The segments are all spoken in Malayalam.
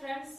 ഫ്രണ്ട്സ്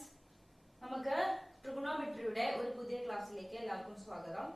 നമുക്ക് ട്രിഗണോമെട്രിയുടെ ഒരു പുതിയ ക്ലാസ്സിലേക്ക് എല്ലാവർക്കും സ്വാഗതം.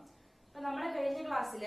അപ്പൊ നമ്മുടെ കഴിഞ്ഞ ക്ലാസ്സിൽ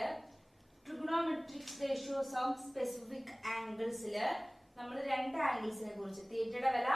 ട്രിഗണോമെട്രിക് റേഷ്യോസ് ഓഫ് സ്പെസിഫിക് ആംഗിൾസിൽ നമ്മൾ രണ്ട് ആംഗിൾസിനെ കുറിച്ച് തീറ്റയുടെ വില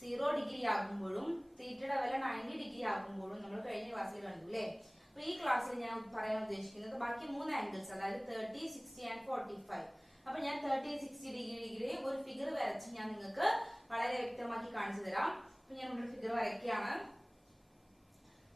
സീറോ ഡിഗ്രി ആകുമ്പോഴും തീറ്റയുടെ വില നയന്റി ഡിഗ്രി ആകുമ്പോഴും നമ്മൾ കഴിഞ്ഞ ക്ലാസ്സിൽ കണ്ടു അല്ലേ അപ്പൊ ഈ ക്ലാസ്സിൽ ഞാൻ പറയാൻ ഉദ്ദേശിക്കുന്നത് ബാക്കി മൂന്ന് ആംഗിൾസ് അതായത് thirty sixty and forty five അപ്പൊ ഞാൻ തേർട്ടി സിക്സ്റ്റി ഡിഗ്രി ഡിഗ്രി ഒരു ഫിഗർ വരച്ച് ഞാൻ നിങ്ങൾക്ക് വളരെ വ്യക്തമാക്കി കാണിച്ചു തരാം. ഞാൻ ഇവിടെ ഫിഗർ വരയ്ക്കുകയാണ്.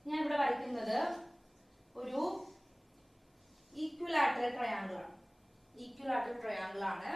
ഞാൻ ഇവിടെ വരയ്ക്കുന്നത് ഒരു ഈക്വലാറ്ററൽ ട്രയാങ്കിൾ ആണ്. ഈക്വലാറ്ററൽ ട്രയാങ്കിൾ ആണ്.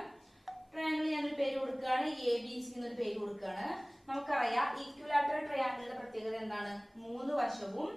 ട്രയാങ്കിൾ ഞാനൊരു പേര് കൊടുക്കുകയാണ്. എ ബി സി എന്നൊരു പേര് കൊടുക്കുകയാണ്. നമുക്കറിയാം ഈക്വലാറ്ററൽ ട്രയാങ്കിളിന്റെ പ്രത്യേകത എന്താണ്? മൂന്ന് വശവും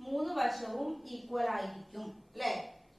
മൂന്ന് വശവും ഈക്വൽ ആയിരിക്കും അല്ലേ?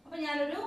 അപ്പൊ ഞാനൊരു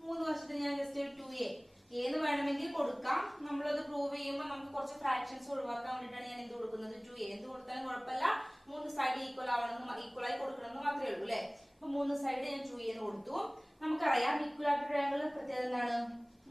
മൂന്ന് വശത്തിന് ഞാൻ ജസ്റ്റ് ടു എ ഏത് വേണമെങ്കിൽ കൊടുക്കാം. നമ്മളത് പ്രൂവ് ചെയ്യുമ്പോൾ നമുക്ക് കുറച്ച് ഫ്രാക്ഷൻസ് ഒഴിവാക്കാൻ വേണ്ടിയിട്ടാണ് ഞാൻ എന്ത് കൊടുക്കുന്നത്? ടു എന്ത് കൊടുത്താലും കുഴപ്പമില്ല. മൂന്ന് സൈഡ് ഈക്വൽ ആവണമെന്ന് ഈക്വൽ ആയി കൊടുക്കണമെന്ന് മാത്രമേ ഉള്ളൂ അല്ലെ? അപ്പൊ മൂന്ന് സൈഡ് ഞാൻ ടു എന്ന് കൊടുത്തു. നമുക്കറിയാം ഈക്വലാറ്റർ ട്രയാങ്കിളിന്റെ പ്രത്യേകത എന്താണ്?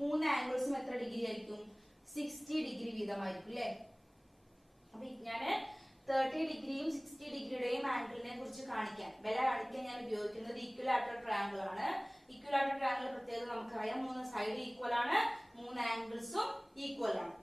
മൂന്ന് ആംഗിൾസും എത്ര ഡിഗ്രി ആയിരിക്കും? സിക്സ്റ്റി ഡിഗ്രി വീതമായിരിക്കും അല്ലെ? അപ്പൊ ഞാൻ തേർട്ടി ഡിഗ്രിയും സിക്സ്റ്റി ഡിഗ്രിയുടെയും ആംഗിളിനെ കുറിച്ച് കാണിക്കാൻ വില കാണിക്കാൻ ഞാൻ ഉപയോഗിക്കുന്നത് ഈക്വലാറ്റർ ട്രയാങ്കിൾ ആണ്. ഈക്വലാറ്റർ ട്രയാങ്കിൾ പ്രത്യേകത നമുക്കറിയാം. മൂന്ന് സൈഡ് ഈക്വൽ ആണ്. മൂന്ന് ആംഗിൾസും ഈക്വൽ ആണ്.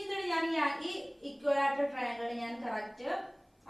ഇതിന് ഞാൻ ഈ ഇക്വലാറ്റർ ട്രയാങ്കിൾ ഞാൻ കറക്റ്റ്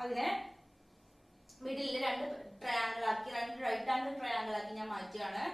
അതിനെ മിഡിലിൽ രണ്ട് ട്രയാങ്കിൾ ആക്കി രണ്ട് റൈറ്റ് ആംഗിൾ ട്രയാങ്കിൾ ആക്കി ഞാൻ മാറ്റുകയാണ്.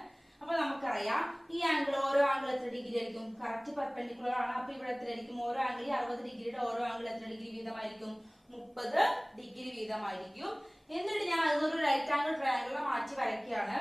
അപ്പൊ നമുക്കറിയാം ഈ ആംഗിൾ ഓരോ ആംഗിൾ എത്ര ഡിഗ്രി ആയിരിക്കും? കറക്റ്റ് പെർപെൻഡിക്കുലർ ആണ്. അപ്പൊ ഇവിടെ എത്ര ആയിരിക്കും? ഓരോ ആംഗിൾ അറുപത് ഡിഗ്രിയുടെ ഓരോ ആംഗിൾ എത്ര ഡിഗ്രി വീതമായിരിക്കും? മുപ്പത് ഡിഗ്രി വീതമായിരിക്കും. എന്നിട്ട് ഞാൻ അതിനൊരു റൈറ്റ് ആംഗിൾ ട്രയാങ്കിളിനെ മാറ്റി വരയ്ക്കുകയാണ്.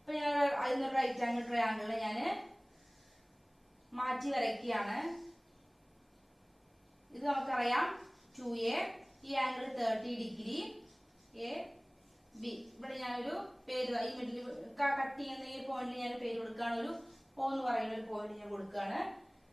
അപ്പൊ ഞാൻ അതിനൊരു റൈറ്റ് ആംഗിൾ ട്രയാങ്കിളിനെ ഞാൻ മാറ്റി വരയ്ക്കുകയാണ് ഇത് നമുക്കറിയാം ടു എ ഈ angle thirty degree A B ഇവിടെ ഞാനൊരു പേര് ഈ മിഡിൽ കട്ട് ചെയ്യുന്ന ഈ പോയിന്റിൽ ഞാൻ പേര് കൊടുക്കുകയാണ്. ഒരു ഓ എന്ന് പറയുന്ന ഒരു പോയിന്റ് ഞാൻ കൊടുക്കുകയാണ്.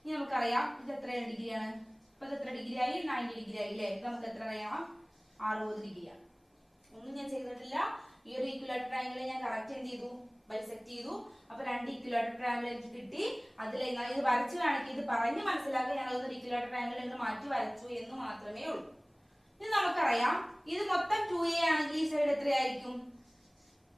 ഇനി നമുക്കറിയാം ഇത് എത്ര ഡിഗ്രിയാണ് ഇപ്പൊ ഇത് എത്ര ഡിഗ്രി ആയി? നയന്റി ഡിഗ്രി ആയി അല്ലേ? ഇത് നമുക്ക് എത്ര അറിയാം? അറുപത് ഡിഗ്രിയാണ് ഒന്നും ഞാൻ ചെയ്തിട്ടില്ല. ഈ ഒരു ഈക്വലാറ്റർ ട്രയാങ്കിൾ ഞാൻ കറക്റ്റ് എന്ത് ചെയ്തു? ബൈസെക്ട് ചെയ്തു. അപ്പൊ രണ്ട് ഈക്വലാറ്റർ ട്രയാങ്കിൾ എനിക്ക് കിട്ടി. അതിൽ ഇത് വരച്ചു കാണിക്കുക ഇത് പറഞ്ഞ് മനസ്സിലാക്കി ഞാൻ ഒരു ഈക്വലാറ്റർ ട്രയാങ്കിൾ എന്ന് മാറ്റി വരച്ചു എന്ന് മാത്രമേ ഉള്ളൂ. ഇത് നമുക്കറിയാം ഇത് മൊത്തം ടു എ ആണെങ്കിൽ ഈ സൈഡ് എത്രയായിരിക്കും?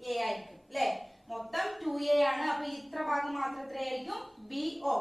എ ആയിരിക്കും അല്ലെ മൊത്തം ടു എ ആണ്. അപ്പൊ ഇത്ര ഭാഗം മാത്രം എത്രയായിരിക്കും? ബി ഒ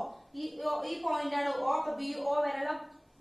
ഈ പോയിന്റ് ആണ് ഒ അപ്പൊ ബി ഒ വരെയുള്ള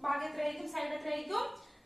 ഭാഗം എത്രയായിരിക്കും? സൈഡ് എത്രയായിരിക്കും?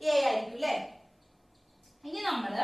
എ ആയിരിക്കും അല്ലെ ഇനി നമ്മൾ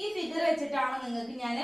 ഈ ഫിഗർ വെച്ചിട്ടാണ് നിങ്ങൾക്ക് ഞാൻ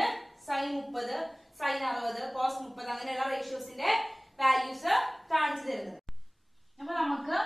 സൈൻ മുപ്പത് സൈൻ അറുപത് കോസ് മുപ്പത് അങ്ങനെയുള്ള റേഷ്യോസിന്റെ വാല്യൂസ് കാണിച്ചു തരുന്നത്. അപ്പൊ നമുക്ക്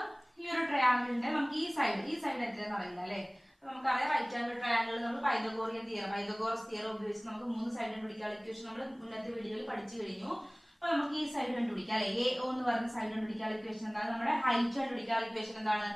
ഈ ഒരു ട്രയാങ്കിളിന്റെ നമുക്ക് ഈ സൈഡ് ഈ സൈഡ് എത്രയാണെന്ന് അറിയില്ല അല്ലെ? നമുക്കറിയാം റൈറ്റ് ആംഗിൾ ട്രയാങ്കിൾ നമ്മൾ പൈതഗോറിയൻ തിയറം പൈതഗോറസ് തിയറം ഉപയോഗിച്ച് നമുക്ക് മൂന്ന് സൈഡ് കണ്ടുപിടിക്കാൻ ഇക്വേഷൻ നമ്മൾ മുന്നത്തെ വീഡിയോയിൽ പഠിച്ചു കഴിഞ്ഞു. അപ്പൊ നമുക്ക് ഈ സൈഡ് കണ്ടുപിടിക്കാം അല്ലെ? എ ഒ എന്ന് പറഞ്ഞ സൈഡ് കണ്ടുപിടിക്കാൻ ഇക്വേഷൻ എന്താണ്? നമ്മുടെ ഹൈറ്റ് കണ്ടുപിടിക്കാൻ ഇക്വേഷൻ എന്താണ്?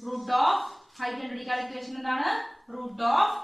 റൂട്ട് ഓഫ് ഹൈറ്റ് കണ്ടുപിടിക്കാൻ ഇക്വേഷൻ എന്താണ്? റൂട്ട് ഓഫ്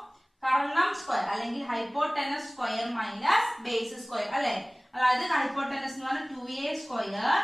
കർണം സ്ക്വയർ അല്ലെങ്കിൽ hypotenuse square minus base square അല്ലെ? അതായത് ഹൈപ്പോട്ടനസ് എന്ന് പറഞ്ഞാൽ two A square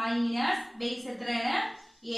minus base എത്രയാണ്?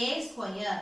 എ സ്ക്വയർ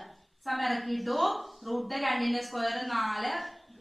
സമരക്കിട്ടു റൂട്ട് രണ്ടിന്റെ സ്ക്വയർ നാല്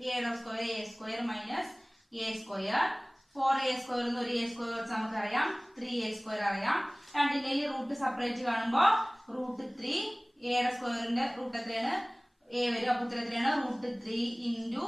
എയുടെ square A square minus A square four A square എന്ന് ഒരു എ സ്ക്വയർ വെച്ച് നമുക്കറിയാം. ത്രീ എ സ്ക്വയർ അറിയാം. രണ്ടിന്റെ റൂട്ട് സെപ്പറേറ്റ് കാണുമ്പോൾ റൂട്ട് ത്രീ എയുടെ സ്ക്വയറിന്റെ റൂട്ട് എത്രയാണ്? എ വരും. അപ്പൊ ഇത്ര എത്രയാണ് റൂട്ട് ത്രീ ഇന്റു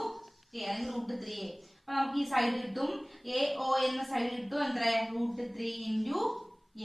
എ അല്ലെങ്കിൽ റൂട്ട് ത്രീ എ അപ്പൊ നമുക്ക് ഈ സൈഡ് കിട്ടും എ ഒ എന്ന സൈഡ് കിട്ടും എത്ര റൂട്ട് ത്രീ ഇന്റു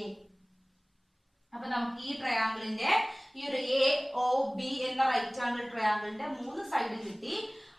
എ അപ്പൊ നമുക്ക് ഈ ട്രയാങ്കിളിന്റെ ഈ ഒരു എ ഒ ബി എന്ന റൈറ്റ് ആംഗിൾ ട്രയാങ്കിളിന്റെ മൂന്ന് സൈഡ് കിട്ടി.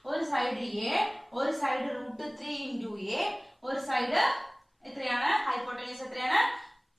ഒരു സൈഡ് എ ഒരു side root three into A ഒരു സൈഡ് എത്രയാണ്? ഹൈപ്പോട്ടനസ് എത്രയാണ്?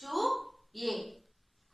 ടു എ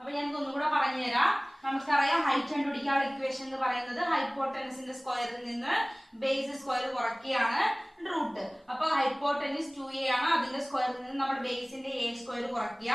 അപ്പൊ ഞാൻ ഒന്നുകൂടെ പറഞ്ഞു തരാം നമുക്കറിയാം ഹൈറ്റ് കണ്ടുപിടിക്കാനുള്ള ഇക്വേഷൻ എന്ന് പറയുന്നത് ഹൈപ്പോട്ടനസിന്റെ സ്ക്വയറിൽ നിന്ന് ബേസ് സ്ക്വയർ കുറയ്ക്കുകയാണ് റൂട്ട് അപ്പൊ ഹൈപ്പോട്ടനിസ് ടു എ ആണ് അതിന്റെ സ്ക്വയറിൽ നിന്ന് നമ്മുടെ ബേസിന്റെ എ സ്ക്വയർ കുറയ്ക്കുക.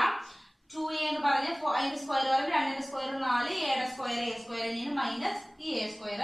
ടു എ എന്ന് പറഞ്ഞ അതിന്റെ സ്ക്വയർ പറയുമ്പോൾ രണ്ടിന്റെ സ്ക്വയർ നാല് എയുടെ സ്ക്വയർ എ സ്ക്വയർ തന്നെയാണ് മൈനസ് ഈ എ സ്ക്വയർ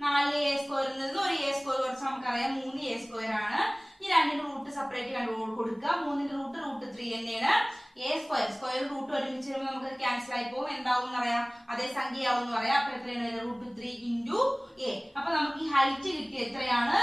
നാല് എ സ്ക്വയറിൽ നിന്ന് ഒരു എ സ്ക്വയർ കുറച്ച് നമുക്കറിയാം. മൂന്ന് എ സ്ക്വയർ ആണ്. ഈ രണ്ടിന്റെ റൂട്ട് സെപ്പറേറ്റ് കണ്ടു കൊടുക്കുക. മൂന്നിന്റെ റൂട്ട് റൂട്ട് ത്രീ തന്നെയാണ് എ സ്ക്വയർ സ്ക്വയർ റൂട്ട് ഒരുമിച്ച് വരുമ്പോൾ നമുക്ക് ക്യാൻസൽ ആയി പോകും. എന്താവും എന്ന് പറയാം അതേ സംഖ്യയാവും എന്ന് പറയാം അപ്പൊ എത്രയാണ് റൂട്ട് ത്രീ ഇന്റു എ അപ്പൊ നമുക്ക് ഈ ഹൈറ്റ് കിട്ടിയ എത്രയാണ്?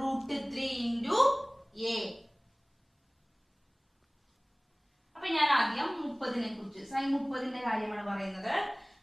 റൂട്ട് ത്രീ ഇന്റു എ അപ്പൊ ഞാൻ ആദ്യം മുപ്പതിനെ കുറിച്ച് സൈൻ മുപ്പതിന്റെ കാര്യമാണ് പറയുന്നത്.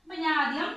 അപ്പൊ ഞാൻ ആദ്യം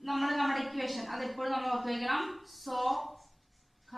നമ്മൾ നമ്മുടെ ഇക്വേഷൻ അത് എപ്പോഴും നമ്മൾ ഓർത്ത് വയ്ക്കണം സോ ഖ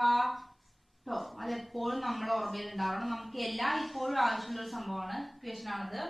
ടോ അതെപ്പോഴും നമ്മുടെ ഓർമ്മയിൽ ഉണ്ടാവണം. നമുക്ക് എല്ലാം ഇപ്പോഴും ആവശ്യമുള്ള ഒരു സംഭവമാണ് ഇക്വേഷൻ ആണത്.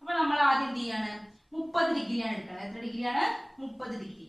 അപ്പൊ നമ്മൾ ആദ്യം എന്ത് ചെയ്യാണ്? മുപ്പത് ഡിഗ്രിയാണ് എടുക്കുന്നത് എത്ര ഡിഗ്രിയാണ് മുപ്പത് ഡിഗ്രി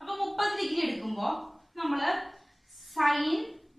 അപ്പൊ മുപ്പത് ഡിഗ്രി എടുക്കുമ്പോൾ നമ്മൾ സൈൻ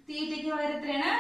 തീറ്റയ്ക്ക് പകരം എത്രയാണ്?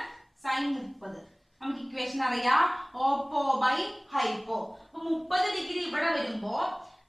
സൈൻ മുപ്പത്. നമുക്ക് ഇക്വേഷൻ അറിയാം. ഓപ്പോ ബൈ ഹൈപ്പോ അപ്പൊ മുപ്പത് ഡിഗ്രി ഇവിടെ വരുമ്പോ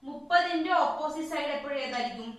മുപ്പതിന്റെ ഓപ്പോസിറ്റ് സൈഡ് എപ്പോഴും ഏതായിരിക്കും?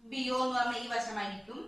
ബിയോ എന്ന് പറഞ്ഞ ഈ വശമായിരിക്കും.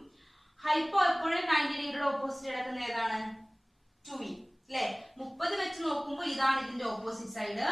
ഹൈപ്പോ എപ്പോഴും നയന്റി ഡിഗ്രിയുടെ ഓപ്പോസിറ്റ് കിടക്കുന്ന ഏതാണ്? ടു ഇ അല്ലെ മുപ്പത് വെച്ച് നോക്കുമ്പോൾ ഇതാണ് ഇതിന്റെ ഓപ്പോസിറ്റ് സൈഡ്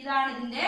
ഇതാണ് ഇതിന്റെ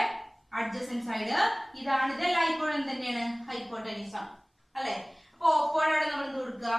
അഡ്ജസ്റ്റൻ സൈഡ് ഇതാണ് ഇതെല്ലാം ഇപ്പോഴും തന്നെയാണ്? ഹൈപ്പോട്ടനീസ് ആണ്. അല്ലെ? അപ്പൊ ഓപ്പോഴാണ് നമ്മൾ എന്ത് കൊടുക്കുക?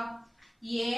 എ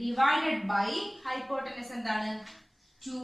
ഡിവൈഡഡ് ബൈ ഹൈപ്പോട്ടനസ് എന്താണ്? ടു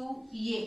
എ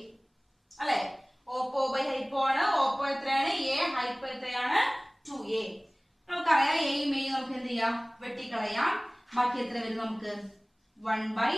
അല്ലെ? ഓപ്പോ ബൈ ഹൈപ്പോ ആണ്. ഓപ്പോ എത്രയാണ്? എ ഹൈപ്പോ എത്രയാണ്? ടു എ നമുക്കറിയാം എയും എയും നമുക്ക് എന്ത് ചെയ്യാം? വെട്ടിക്കളയാം. ബാക്കി എത്ര വരും നമുക്ക്? വൺ ബൈ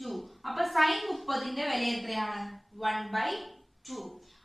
ടു അപ്പൊ സൈൻ മുപ്പതിന്റെ വില എത്രയാണ്? വൺ ബൈ ടു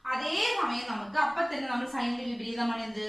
അതേ സമയം നമുക്ക് അപ്പൊ തന്നെ നമ്മൾ സൈനിന്റെ വിപരീതമാണ് എന്ത്?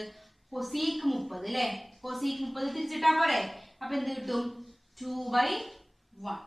കൊസീക്ക് മുപ്പത് അല്ലെ കൊസീക്ക് മുപ്പത് തിരിച്ചിട്ടാ പോരെ? അപ്പൊ എന്ത് കിട്ടും? ടു ബൈ വൺ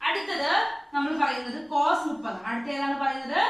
അടുത്തത് നമ്മൾ പറയുന്നത് കോസ് മുപ്പതാണ് അടുത്ത ഏതാണ് പറയുന്നത്?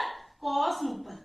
കോസ് മുപ്പത്.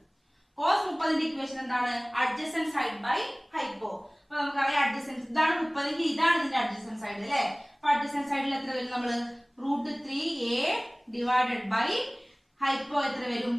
കോസ് മുപ്പതിന്റെ ഇക്വേഷൻ എന്താണ്? അഡ്ജസൻ സൈഡ് ബൈ ഹൈപ്പോ അപ്പൊ നമുക്കറിയാം അഡ്ജസൻ ഇതാണ് മുപ്പതെങ്കിൽ ഇതാണ് ഇതിന്റെ അഡ്ജസൻ സൈഡ് അല്ലെ? അപ്പൊ അഡ്ജസൻ സൈഡിൽ എത്ര വരും നമ്മൾ? Root three A divided by hypo എത്ര വരും?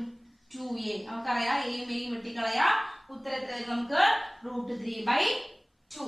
ടു എ നമുക്കറിയാം എയും എയും വെട്ടിക്കളയാ. ഉത്തരം എത്ര വരും നമുക്ക്? റൂട്ട് ത്രീ ബൈ ടു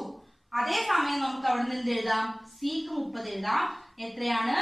അതേ സമയം നമുക്ക് അവിടെ നിന്ന് എന്ത് എഴുതാം? സിക്ക് മുപ്പത് എഴുതാം. എത്രയാണ്?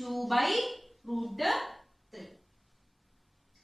ടു ബൈ റൂട്ട് ത്രീ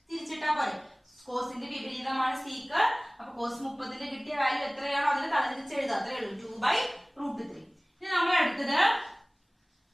തിരിച്ചിട്ടാ പോരെ. കോസിന്റെ വിപരീതമാണ് സീക്കർ അപ്പൊ കോസ് മുപ്പതിന്റെ കിട്ടിയ വാല്യൂ എത്രയാണോ അതിന് തലതിരിച്ച് എഴുതാം അത്രേ ഉള്ളൂ. ടു ബൈ റൂട്ട് ത്രീ ഇനി നമ്മൾ അടുത്തത്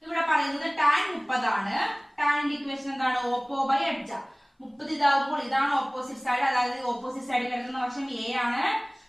ഇവിടെ പറയുന്നത് ടാൻ മുപ്പതാണ്. ടാനിന്റെ ഇക്വേഷൻ എന്താണ്? ഓപ്പോ ബൈ എഡ്ജ മുപ്പത് ഇതാകുമ്പോൾ ഇതാണ് ഓപ്പോസിറ്റ് സൈഡ് അതായത് ഓപ്പോസിറ്റ് സൈഡ് കിടക്കുന്ന വശം എ ആണ്.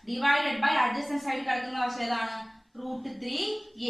ഡിവൈഡഡ് ബൈ അഡ്ജസ്റ്റൻ സൈഡ് കിടക്കുന്ന വശം ഏതാണ്? റൂട്ട് ത്രീ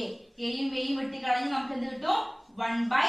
എ എയും വെയും വെട്ടിക്കളഞ്ഞ് നമുക്ക് എന്ത് കിട്ടും? വൺ ബൈ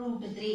റൂട്ട് ത്രീ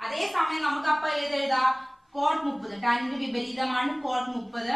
അതേ സമയം നമുക്ക് അപ്പൊ ഏത് എഴുതാം? കോട്ട് മുപ്പത്. ടാനിന്റെ വിപരീതമാണ് കോട്ട് മുപ്പത്.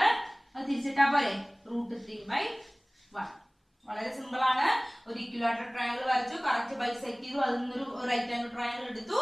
അത് തിരിച്ചിട്ടാ പോലെ റൂട്ട് ത്രീ ബൈ വൺ വളരെ സിമ്പിൾ ആണ്. ഒരു ഇക്വലാറ്റർ ട്രയാങ്കിൾ വരച്ചു. കറക്റ്റ് ബൈസെക്ട് ചെയ്തു. അതിൽ നിന്നൊരു റൈറ്റ് ആംഗിൾ ട്രയാങ്കിൾ എടുത്തു.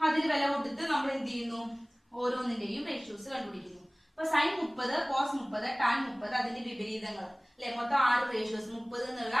അതിന് വില കൊടുത്ത് നമ്മൾ എന്ത് ചെയ്യുന്നു? ഓരോന്നിന്റെയും റേഷ്യൂസ് കണ്ടുപിടിക്കുന്നു. അപ്പൊ സൈൻ മുപ്പത് കോസ് മുപ്പത് ടാൻ മുപ്പത് അതിന്റെ വിപരീതങ്ങൾ. അല്ലെ? മൊത്തം ആറ് റേഷ്യോസ് മുപ്പത് എന്നുള്ള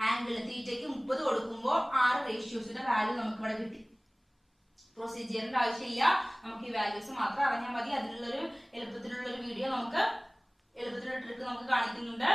ആംഗിൾ തീറ്റയ്ക്ക് മുപ്പത് കൊടുക്കുമ്പോൾ ആറ് റേഷ്യോസിന്റെ വാല്യൂ നമുക്ക് ഇവിടെ കിട്ടി. പ്രൊസീജിയറിന്റെ ആവശ്യമില്ല നമുക്ക് ഈ വാല്യൂസ് മാത്രം അറിഞ്ഞാൽ മതി. അതിലുള്ളൊരു എളുപ്പത്തിലുള്ള ഒരു വീഡിയോ നമുക്ക് എളുപ്പത്തിലുള്ള ട്രിക്ക് നമുക്ക് കാണിക്കുന്നുണ്ട്.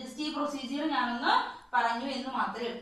ജസ്റ്റ് ഈ പ്രൊസീജിയർ ഞാനൊന്ന് പറഞ്ഞു എന്ന് മാത്രമേ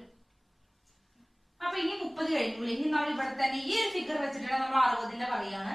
അപ്പൊ ഇനി മുപ്പത് കഴിഞ്ഞു ഇനി നമ്മൾ ഇവിടെ തന്നെ ഈ ഒരു ഫിഗർ വെച്ചിട്ടാണ് നമ്മൾ അറുപതിന്റെ പറയാണ്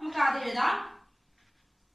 നമുക്ക് ആദ്യം എഴുതാം.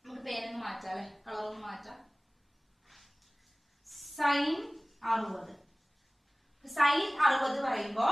നമുക്ക് പേരൊന്ന് മാറ്റാം അല്ലെ? കളറൊന്ന് മാറ്റാം. സൈൻ അറുപത്. സൈൻ അറുപത് പറയുമ്പോ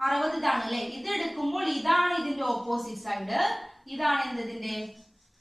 അറുപത് ഇതാണ് അല്ലെ? ഇത് എടുക്കുമ്പോൾ ഇതാണ് ഇതിന്റെ ഓപ്പോസിറ്റ് സൈഡ് ഇതാണ് എന്തതിന്റെ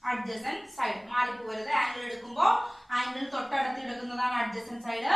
അഡ്ജസൻ സൈഡ് മാറിപ്പോരുത് ആംഗിൾ എടുക്കുമ്പോൾ ആംഗിൾ തൊട്ടടുത്ത് കിടക്കുന്നതാണ് അഡ്ജസൻ സൈഡ്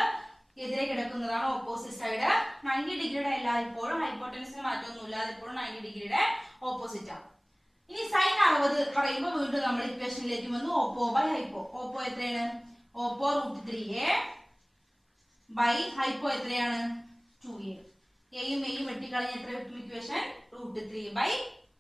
എതിരെ കിടക്കുന്നതാണ് ഓപ്പോസിറ്റ് സൈഡ് നയന്റി ഡിഗ്രിയുടെ എല്ലായ്പ്പോഴും ഹൈപ്പോട്ടൻസിന് മാറ്റമൊന്നുമില്ല ഇപ്പോഴും നയന്റി ഡിഗ്രിയുടെ ഓപ്പോസിറ്റ് ആണ്. ഇനി സൈൻ അറുപത് പറയുമ്പോൾ വീണ്ടും നമ്മൾ ഇക്വേഷനിലേക്ക് വന്നു. ഓപ്പോ ബൈ ഹൈപ്പോ ഓപ്പോ എത്രയാണ്? Oppo root three A by hypo എത്രയാണ്? ടു എ എയും എയും വെട്ടിക്കളഞ്ഞ എത്ര കിട്ടും equation root three by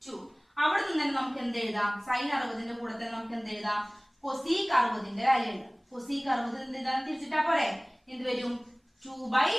two അവിടെ നിന്ന് തന്നെ നമുക്ക് എന്ത് എഴുതാം? സൈൻ അറുപതിന്റെ കൂടെ തന്നെ നമുക്ക് എന്ത് എഴുതാം? കൊസീക്ക് അറുപതിന്റെ വാല്യൂ എഴുതാം. കൊസീക്ക് അറുപത് എന്താണ് തിരിച്ചിട്ടാ പോരെ? എന്ത് വരും? ടു ബൈ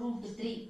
റൂട്ട് ത്രീ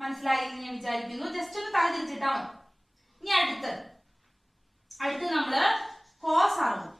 മനസ്സിലായി എന്ന് ഞാൻ വിചാരിക്കുന്നു. ജസ്റ്റ് ഒന്ന് തല തിരിച്ചിട്ടാ മതി. ഇനി അടുത്ത്. അടുത്ത് നമ്മൾ കോസ് അറുപത്.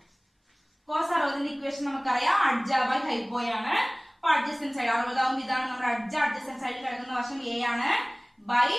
കോസ് അറുപതിന്റെ ഇക്വേഷൻ നമുക്കറിയാം. അഡ്ജ ബൈ ഹൈപ്പോയാണ് അപ്പൊ അഡ്ജസ്റ്റന്റ് സൈഡ് അറുപതാവുമ്പോൾ ഇതാണ് നമ്മുടെ അഡ്ജ അഡ്ജസ്റ്റന്റ് സൈഡിൽ കിടക്കുന്ന വശം എ ആണ്. ബൈ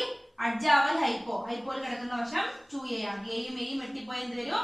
അഡ്ജാവൽ ഹൈപ്പോ ഹൈപ്പോയിൽ കിടക്കുന്ന വശം ടു എ ആണ്. എയും എയും വെട്ടിപ്പോയി എന്ത് വരും?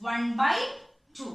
വൺ ബൈ ടു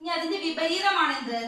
ഇനി അതിന്റെ വിപരീതമാണ് എന്ത്?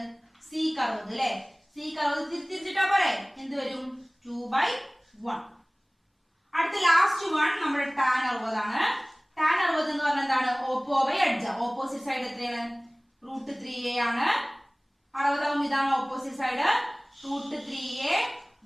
സി കറുപത് അല്ലെ? സി കറുപത് തിരിച്ചിട്ടാ പോരെ? എന്ത് വരും? ടു ബൈ വൺ അടുത്ത ലാസ്റ്റ് വൺ നമ്മുടെ ടാൻ അറുപതാണ് ടാൻ അറുപത് എന്ന് പറഞ്ഞാൽ എന്താണ്? Oppo by adj. Opposite side എത്രയാണ്? റൂട്ട് ത്രീ എ ആണ്. അറുപതാവും ഇതാണ് opposite side root three A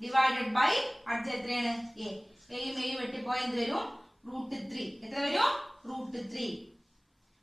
divided by അടുത്ത എത്രയാണ്? എ എയും എയും വെട്ടിപ്പോയ എന്ത് വരും? റൂട്ട് ത്രീ എത്ര വരും? റൂട്ട് ത്രീ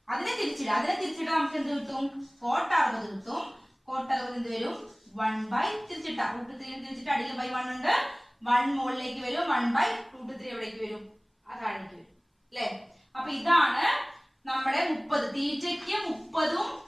അതിനെ തിരിച്ചിടുക. അതിനെ തിരിച്ചിട്ട് നമുക്ക് എന്ത് കിട്ടും? കോട്ട അറുപത് കിട്ടും. കോട്ട അറുപത് എന്ത് വരും? വൺ ബൈ തിരിച്ചിട്ട. റൂട്ട് ത്രീ തിരിച്ചിട്ട് അടിയിൽ ബൈ വൺ ഉണ്ട്. വൺ മുകളിലേക്ക് വരും. വൺ ബൈ റൂട്ട് ത്രീ എവിടേക്ക് വരും? ആ താഴേക്ക് വരും. അല്ലേ? അപ്പൊ ഇതാണ് നമ്മുടെ മുപ്പത്. തീറ്റയ്ക്ക് മുപ്പതും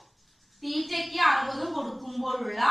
തീറ്റയ്ക്ക് അറുപതും കൊടുക്കുമ്പോഴുള്ള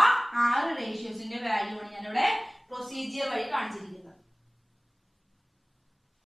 ആറ് റേഷ്യോസിന്റെ വാല്യൂ ആണ് ഞാനിവിടെ പ്രൊസീജിയർ വഴി കാണിച്ചിരിക്കുന്നത്.